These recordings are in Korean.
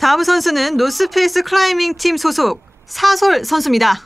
다음 선수는 노스페이스 클라이밍 팀 소속 사솔 선수입니다.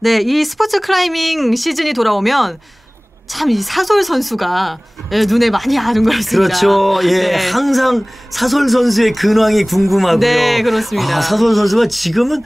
네, 이 스포츠 클라이밍 시즌이 돌아오면 참 이 사솔 선수가 예, 눈에 많이 아른거렸습니다. 그렇죠. 예, 네. 항상 사솔 선수의 근황이 궁금하고요. 네, 그렇습니다. 아, 사솔 선수가 지금은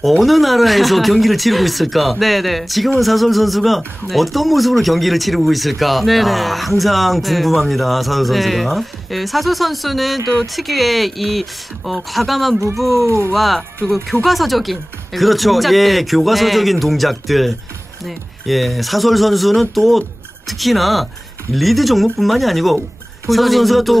어느 나라에서 경기를 치르고 있을까? 네, 네. 지금은 사솔 선수가 네. 어떤 모습으로 경기를 치르고 있을까? 네, 네. 아, 항상 네. 궁금합니다. 사솔 선수가. 네. 예, 사솔 선수는 또 특유의 이 어, 과감한 move와 그리고 교과서적인 예, 그렇죠. 동작들. 예, 교과서적인 동작들. 네. 네. 예, 사솔 선수는 또 특히나 리드 종목뿐만이 아니고 사솔 선수가 또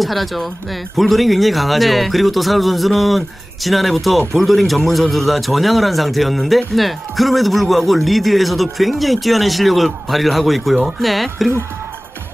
잘하죠. 네. 볼더링 굉장히 강하죠. 네. 그리고 또 사솔 선수는 지난해부터 볼더링 전문 선수로 다 전향을 한 상태였는데 네. 그럼에도 불구하고 리드에서도 굉장히 뛰어난 실력을 발휘를 하고 있고요. 네. 그리고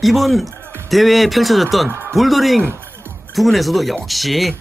이번 대회에 펼쳐졌던 볼더링 부분에서도 역시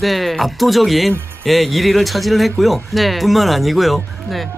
네. 압도적인 예, 1위를 차지를 했고요. 네. 뿐만 아니고요. 네.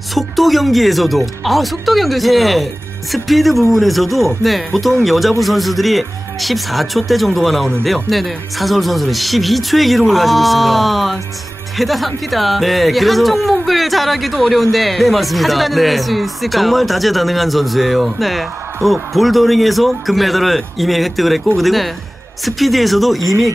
속도 경기에서도 아, 속도 경기였어요. 예, 스피드 부분에서도 네. 보통 여자부 선수들이 14초 대 정도가 나오는데요. 네네. 사설 선수는 12초의 기록을 가지고 있습니다. 아, 참 대단합니다. 네, 이 그래서- 한 종목을 잘하기도 어려운데 네, 맞습니다. 다재다능할 수 있을까요? 정말 다재다능한 선수예요. 네. 또 볼더링에서 금메달을 이미 획득을 했고 그리고 네. 스피드에서도 이미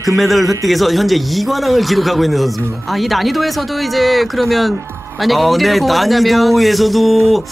금메달을 획득해서 현재 2관왕을 기록하고 있는 선수입니다. 아, 이 난이도에서도 이제 그러면 만약에 아, 1위를 네, 보한다면 난이도에서도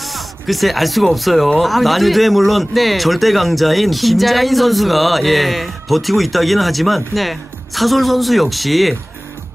글쎄 알 수가 없어요. 아, 난이도에 또- 물론 네. 절대 강자인 김자인 김자인 선수가 선수. 예, 네. 버티고 있다기는 하지만 네. 사솔 선수 역시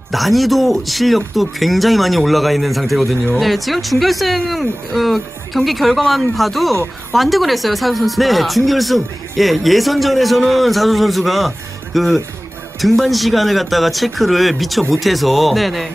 난이도 실력도 굉장히 많이 올라가 있는 상태거든요. 네, 지금 준결승 어, 경기 결과만 봐도 완등을 했어요, 사유 선수가. 네, 준결승 예 예선전에서는 사솔 선수가 그 등반 시간을 갖다가 체크를 미처 못해서 네네.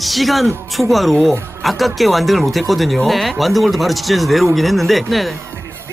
시간 초과로 아깝게 완등을 못했거든요. 네. 완등홀도 바로 직전에서 내려오긴 했는데 네네.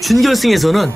준결승에서는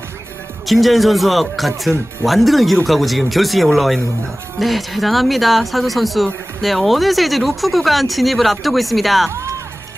김자인 선수와 같은 완등을 기록하고 지금 결승에 올라와 있는 겁니다. 네, 대단합니다, 사수 선수. 네, 어느새 이제 루프 구간 진입을 앞두고 있습니다.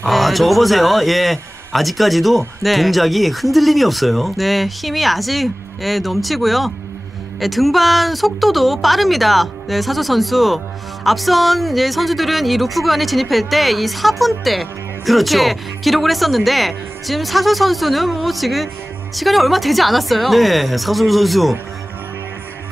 아, 네, 저거 보세요. 예. 아직까지도 네. 동작이 흔들림이 없어요. 네, 힘이 아직 예, 넘치고요. 예, 등반 속도도 빠릅니다. 네, 사솔 선수. 앞선 예, 선수들은 이 루프 구간에 진입할 때 이 4분대 그렇죠. 기록을 했었는데 지금 사솔 선수는 뭐 지금 시간이 얼마 되지 않았어요. 네, 사솔 선수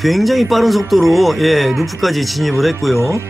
굉장히 빠른 속도로 예, 루프까지 진입을 했고요.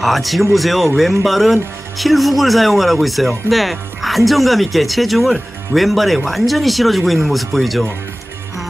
아, 지금 보세요. 왼발은 힐훅을 사용하라고 있어요. 네. 안정감 있게 체중을 왼발에 완전히 실어주고 있는 모습 보이죠.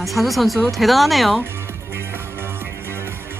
아, 사수 선수 대단하네요.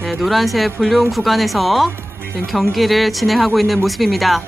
네, 노란색 볼륨 구간에서 지금 경기를 진행하고 있는 모습입니다.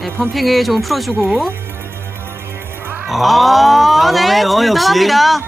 네, 펌핑을 좀 풀어주고. 아, 네, 과감해요, 역시. 대단합니다.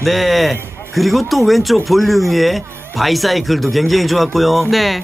네. 그리고 또 왼쪽 볼륨 위에 bicycle도 굉장히 좋았고요. 네.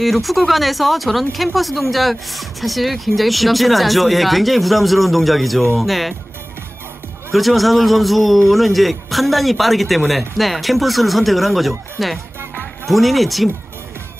이 루프 구간에서 저런 캠퍼스 동작 사실 굉장히 쉽지는 않죠. 예, 않습니까? 굉장히 부담스러운 동작이죠. 네, 그렇지만 사솔 선수는 이제 판단이 빠르기 때문에 네. 캠퍼스를 선택을 한 거죠. 네, 본인이 지금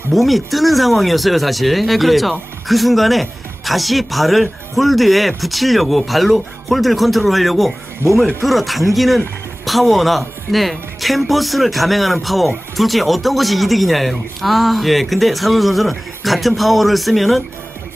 몸이 뜨는 상황이었어요, 사실. 네, 그렇죠. 예, 그 순간에 다시 발을 홀드에 붙이려고 발로 홀드를 컨트롤하려고 몸을 끌어당기는 파워나 네. 캠퍼스를 감행하는 파워 둘 중에 어떤 것이 이득이냐예요. 아, 예, 근데 사솔 선수는 같은 파워를 쓰면은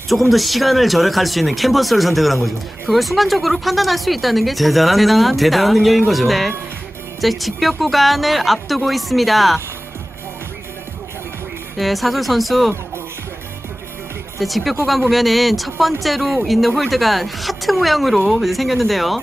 조금 더 시간을 절약할 수 있는 캠퍼스를 선택을 한 거죠. 그걸 순간적으로 판단할 수 있다는 게참 대단한 대단합니다. 대단한 능력인 거죠. 네. 이제 직벽 구간을 앞두고 있습니다. 네, 사솔 선수. 직벽 구간 보면은 첫 번째로 있는 홀드가 하트 모양으로 생겼는데요.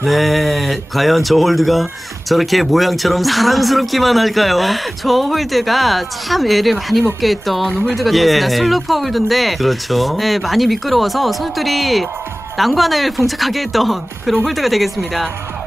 네, 과연 저 홀드가 저렇게 모양처럼 사랑스럽기만 할까요? 저 홀드가 참 애를 많이 먹게 했던 홀드가 예. 되었습니다. Sloper 홀드인데 그렇죠. 네, 많이 미끄러워서 선수들이 난관을 봉착하게 했던 그런 홀드가 되겠습니다.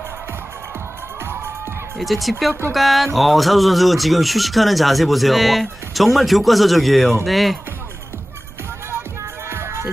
이제 직벽 구간 어, 사수 선수 지금 휴식하는 자세 보세요. 네. 어, 정말 교과서적이에요. 네.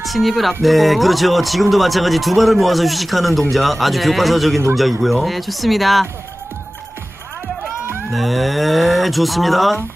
진입을 앞두고 네, 그렇죠. 지금도 마찬가지 두 발을 모아서 휴식하는 동작 아주 네. 교과서적인 동작이고요. 네, 좋습니다. 네, 좋습니다. 아.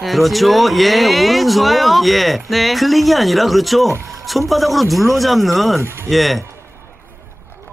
네, 그렇죠. 지금- 예, 네, 오른손. 좋아요. 예. 네. 클릭이 아니라 그렇죠. 손바닥으로 눌러 잡는 예.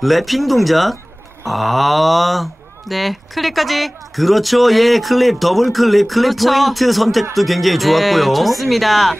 wrapping 동작. 아, 네, 클립까지. 그렇죠. 예, 클립, 더블 클립, 클립 그렇죠. 포인트 선택도 굉장히 좋았고요. 네, 좋습니다.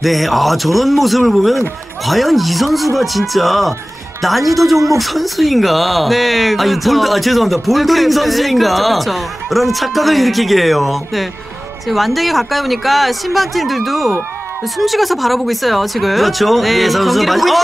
네, 아, 저런 모습을 보면 과연 이 선수가 진짜 난이도 종목 선수인가? 네, 아니, 그렇죠. 볼드, 아, 죄송합니다. 볼더링 네, 그, 선수인가? 그렇죠, 그렇죠. 라는 착각을 네. 일으키게 해요. 네. 지금 완등에 가까이 오니까 심판님들도 숨죽여서 바라보고 있어요, 지금. 그렇죠. 네, 예, 선수 있는데, 어!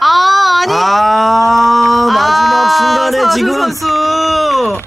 아! 아, 아니. 아, 마지막 아, 순간에 지금 선수.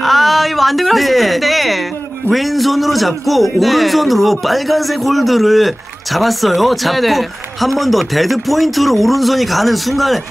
아, 이 완등을 할수 네. 있는데. 왼손으로 잡고 네. 오른손으로 빨간색 홀드를 잡았어요. 잡고. 한 번 더 dead point로 오른손이 가는 순간에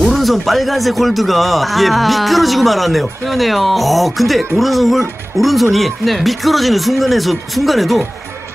오른손 빨간색 홀드가 아. 예, 미끄러지고 말았네요. 그러네요. 어, 근데 오른손 홀, 오른손이 네. 미끄러지는 순간에서 순간에도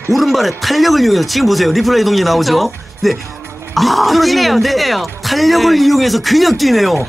오른발의 탄력을 이용해서 지금 보세요. 리플레이 동작 나오죠? 네. 아, 미끄러지고 뛰네요, 뛰네요. 탄력을 네. 이용해서 그냥 뛰네요.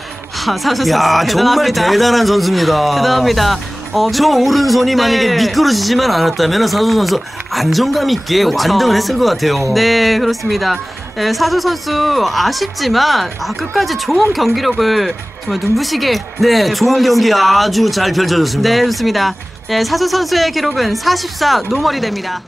아, 사수 선수 야, 정말. 대단한 선수입니다. 대단합니다. 어, 저 오른손이 만약에 네. 미끄러지지만 않았다면 사수 선수 안정감 있게 그렇죠. 완등을 했을 것 같아요. 네, 그렇습니다. 네, 사수 선수 아쉽지만 아, 끝까지 좋은 경기력을 정말 눈부시게 네, 네, 좋은 경기. 아주 잘 펼쳐졌습니다. 네, 좋습니다. 네, 사솔 선수의 기록은 44 normal이 됩니다.